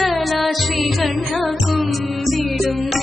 ला श्रीखण्ड कुरु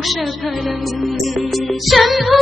मोक्षफलम् शम्भो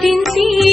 天地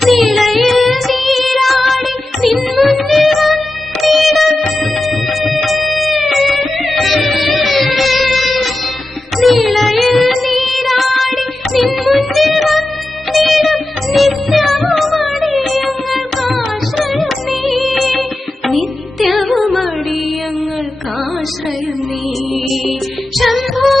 还有你全部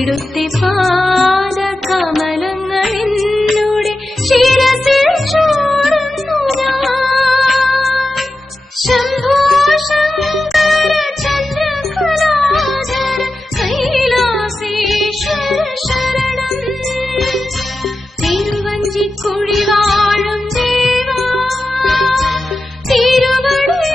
ഇടുത്തി പാദ കമലങ്ങൾ എന്നൂടെ ശിരസിൽ ചോടുന്നു ഞാൻ. ശംഭു